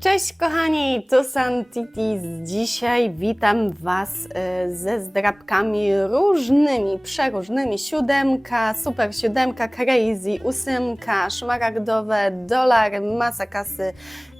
Cześć kochani, tu San Titis. Dzisiaj witam Was e, ze zdrabkami różnymi, przeróżnymi. Siódemka, super siódemka, crazy, ósemka, szmaragdowe, dolar, masa kasy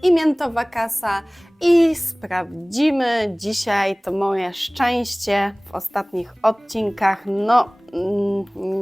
i miętowa kasa. I sprawdzimy dzisiaj to moje szczęście w ostatnich odcinkach. No, mm,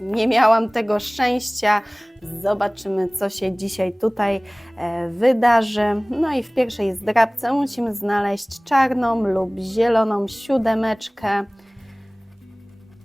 nie miałam tego szczęścia. Zobaczymy, co się dzisiaj tutaj e, wydarzy. No i w pierwszej zdrabce musimy znaleźć czarną lub zieloną siódemeczkę.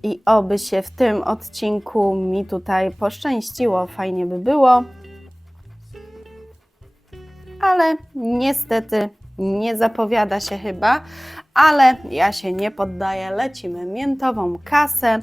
I oby się w tym odcinku mi tutaj poszczęściło, fajnie by było. Ale niestety nie zapowiada się chyba, ale ja się nie poddaję. Lecimy miętową kasę.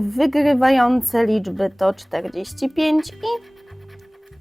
Wygrywające liczby to 45 i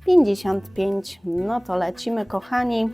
55. No to lecimy, kochani.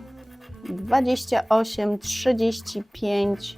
28, 35,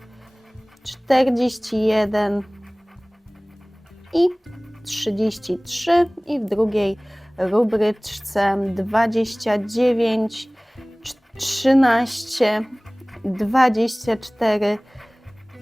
41 i 33. I w drugiej rubryczce 29, 13, 24,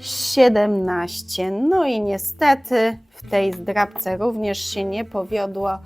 17. No i niestety w tej zdrabce również się nie powiodło.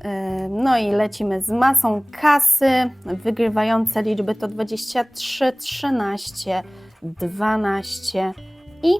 E, No i lecimy z masą kasy. Wygrywające liczby to 23, 13, 12 i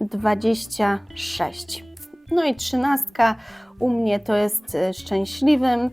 26. No i trzynastka u mnie to jest e, szczęśliwym,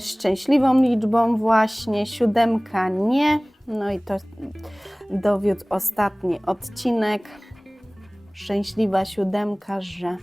szczęśliwą liczbą właśnie, siódemka nie. No i to dowiódł ostatni odcinek. Szczęśliwa siódemka, że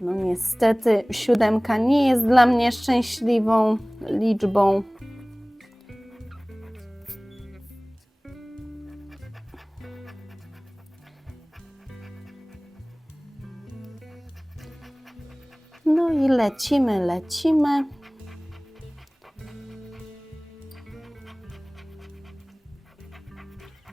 no niestety siódemka nie jest dla mnie szczęśliwą liczbą. No i lecimy, lecimy.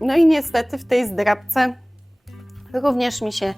No i niestety w tej zdrabce również mi się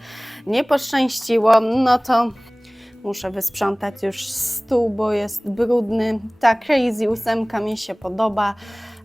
nie poszczęściło. No to muszę wysprzątać już stół, bo jest brudny. Ta crazy ósemka mi się podoba,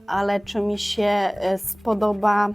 ale czy mi się e, spodoba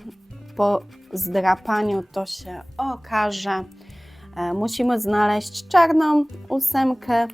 po zdrapaniu, to się okaże. E, Musimy znaleźć czarną ósemkę.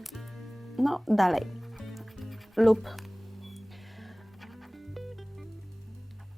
No, dalej. Lub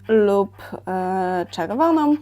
lub e, czerwoną.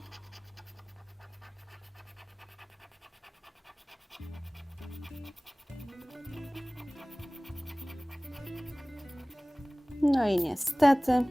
No i niestety.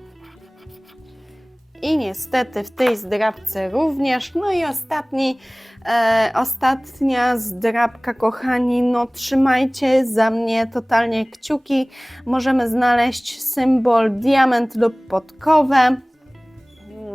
I niestety w tej zdrabce również. No i ostatni, e, ostatnia zdrabka, kochani. No trzymajcie za mnie totalnie kciuki. Możemy znaleźć symbol diament lub podkowę.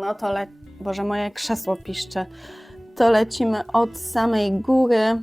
No to le... Boże, moje krzesło piszcze. To lecimy od samej góry.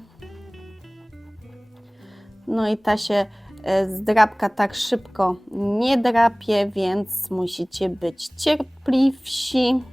No i ta się e, zdrabka tak szybko nie drapie, więc musicie być cierpliwsi.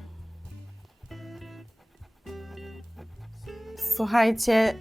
Słuchajcie,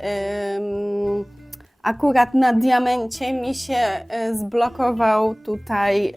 akurat na diamencie mi się e, zblokował tutaj,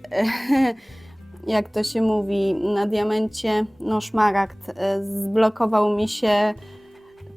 jak to się mówi, na diamencie, no szmaragd, e, zblokował mi się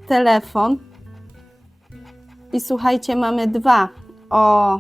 telefon. I słuchajcie, mamy dwa. O,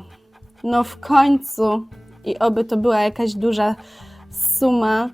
no w końcu. I oby to była jakaś duża suma.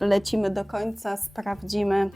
Lecimy do końca, sprawdzimy.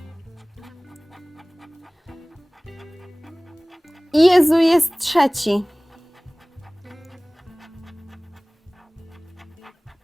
Jezu, jest trzeci.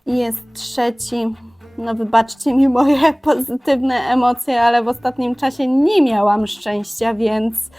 Jest trzeci. No wybaczcie mi moje pozytywne emocje, ale w ostatnim czasie nie miałam szczęścia, więc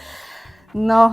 no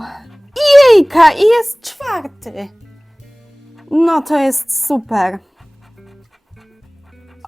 jejka i jest czwarty. No to jest super.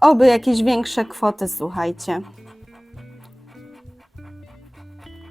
Oby jakieś większe kwoty, słuchajcie.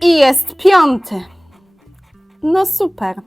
I jest piąty. No super.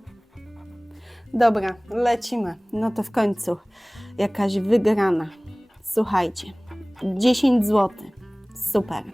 Dobra, lecimy. No to w końcu jakaś wygrana. Słuchajcie, 10 zł. Super.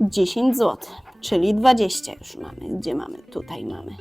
10 zł, czyli 20 już mamy. Gdzie mamy? Tutaj mamy.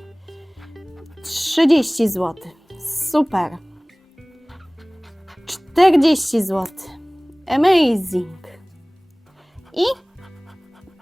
30 zł. Super. 40 zł. Amazing. I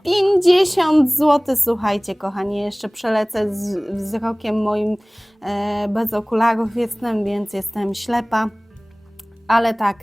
50 zł. Słuchajcie, kochani, jeszcze przelecę z wzrokiem moim e, bez okularów jestem, więc jestem ślepa. Ale tak,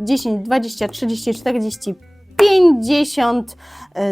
10, 20, 30, 40, 50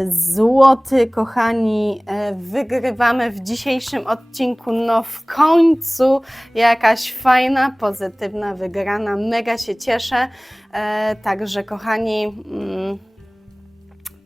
zł, kochani, e, wygrywamy w dzisiejszym odcinku. No w końcu jakaś fajna, pozytywna wygrana. Mega się cieszę. E, Także, kochani, mm,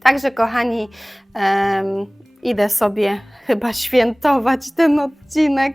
także, kochani, em, idę sobie chyba świętować ten odcinek.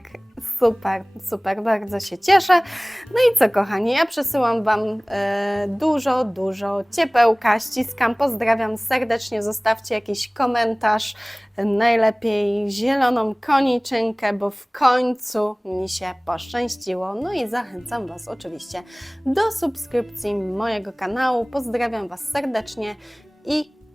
Super, super, bardzo się cieszę. No i co, kochani, ja przesyłam Wam e, dużo, dużo ciepełka, ściskam, pozdrawiam serdecznie, zostawcie jakiś komentarz, najlepiej zieloną koniczynkę, bo w końcu mi się poszczęściło. No i zachęcam Was oczywiście do subskrypcji mojego kanału. Pozdrawiam Was serdecznie i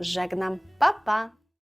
żegnam. Pa, pa!